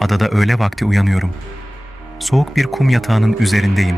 Adada öğle vakti uyanıyorum. Soğuk bir kum yatağının üzerindeyim.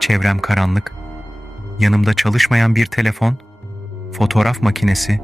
Çevrem karanlık. Yanımda çalışmayan bir telefon, fotoğraf makinesi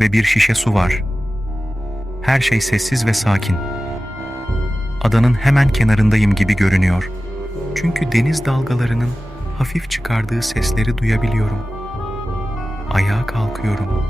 ve bir şişe su var. Her şey sessiz ve sakin. Adanın hemen kenarındayım gibi görünüyor. Çünkü deniz dalgalarının hafif çıkardığı sesleri duyabiliyorum. Ayağa kalkıyorum.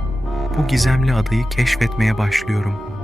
Bu gizemli adayı keşfetmeye başlıyorum.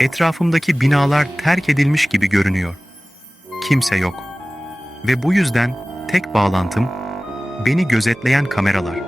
Etrafımdaki binalar terk edilmiş gibi görünüyor. Kimse yok. Ve bu yüzden tek bağlantım beni gözetleyen kameralar.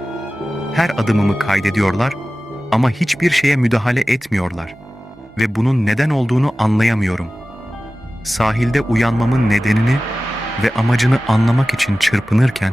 Her adımımı kaydediyorlar ama hiçbir şeye müdahale etmiyorlar ve bunun neden olduğunu anlayamıyorum. Sahilde uyanmamın nedenini ve amacını anlamak için çırpınırken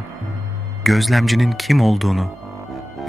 gözlemcinin kim olduğunu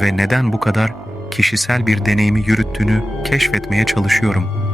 ve neden bu kadar kişisel bir deneyimi yürüttüğünü keşfetmeye çalışıyorum.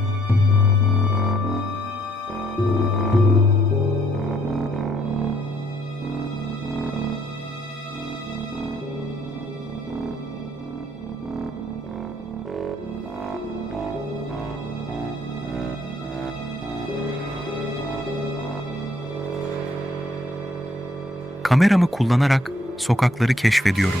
Kameramı kullanarak sokakları keşfediyorum.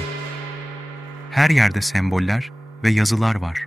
Her yerde semboller ve yazılar var.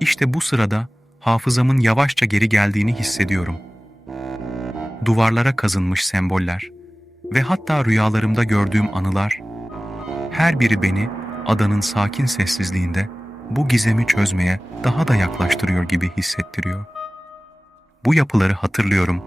İşte bu sırada hafızamın yavaşça geri geldiğini hissediyorum. Duvarlara kazınmış semboller ve hatta rüyalarımda gördüğüm anılar, her biri beni adanın sakin sessizliğinde bu gizemi çözmeye daha da yaklaştırıyor gibi hissettiriyor. Bu yapıları hatırlıyorum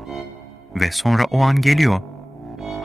ve sonra o an geliyor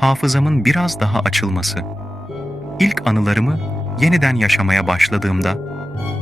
hafızamın biraz daha açılması. İlk anılarımı yeniden yaşamaya başladığımda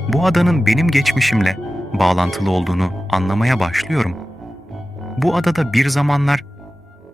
bu adanın benim geçmişimle bağlantılı olduğunu anlamaya başlıyorum. Bu adada bir zamanlar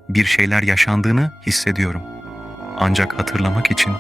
bir şeyler yaşandığını hissediyorum. Ancak hatırlamak için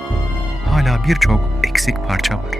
hala birçok eksik parça var.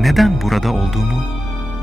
Neden burada olduğumu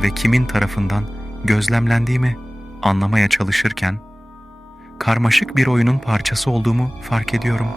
ve kimin tarafından gözlemlendiğimi anlamaya çalışırken karmaşık bir oyunun parçası olduğumu fark ediyorum.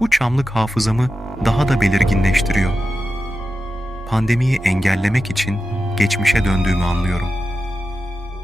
Bu çamlık hafızamı daha da belirginleştiriyor. Pandemiyi engellemek için geçmişe döndüğümü anlıyorum.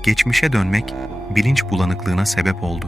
Geçmişe dönmek bilinç bulanıklığına sebep oldu.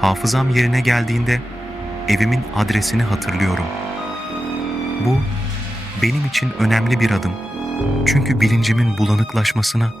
Hafızam yerine geldiğinde evimin adresini hatırlıyorum. Bu benim için önemli bir adım. Çünkü bilincimin bulanıklaşmasına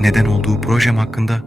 neden olduğu projem hakkında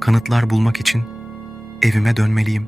kanıtlar bulmak için evime dönmeliyim.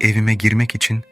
Evime girmek için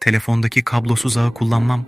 telefondaki kablosuz ağı kullanmam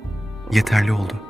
yeterli oldu.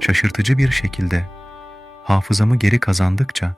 Şaşırtıcı bir şekilde hafızamı geri kazandıkça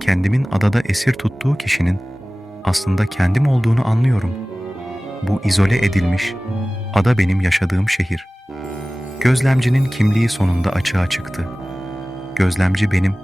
kendimin adada esir tuttuğu kişinin aslında kendim olduğunu anlıyorum. Bu izole edilmiş, ada benim yaşadığım şehir. Gözlemcinin kimliği sonunda açığa çıktı. Gözlemci benim,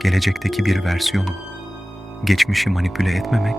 gelecekteki bir versiyonum. Geçmişi manipüle etmemek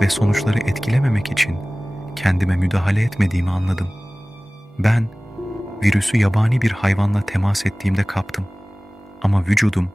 ve sonuçları etkilememek için kendime müdahale etmediğimi anladım. Ben, virüsü yabani bir hayvanla temas ettiğimde kaptım. Ama vücudum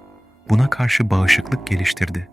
buna karşı bağışıklık geliştirdi.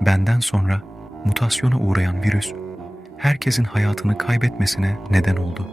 Benden sonra mutasyona uğrayan virüs herkesin hayatını kaybetmesine neden oldu.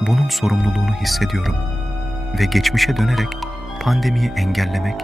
Bunun sorumluluğunu hissediyorum ve geçmişe dönerek pandemiyi engellemek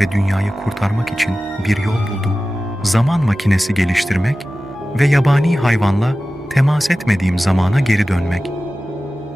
ve dünyayı kurtarmak için bir yol buldum. Zaman makinesi geliştirmek ve yabani hayvanla temas etmediğim zamana geri dönmek.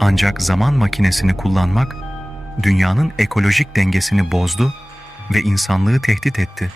Ancak zaman makinesini kullanmak dünyanın ekolojik dengesini bozdu ve insanlığı tehdit etti.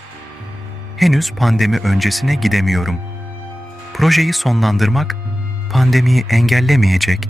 Henüz pandemi öncesine gidemiyorum. Projeyi sonlandırmak pandemiyi engellemeyecek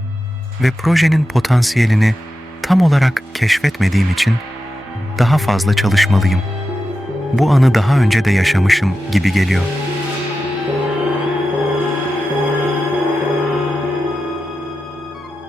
ve projenin potansiyelini tam olarak keşfetmediğim için daha fazla çalışmalıyım. Bu anı daha önce de yaşamışım gibi geliyor.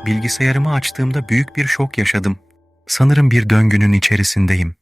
Bilgisayarımı açtığımda büyük bir şok yaşadım. Sanırım bir döngünün içerisindeyim.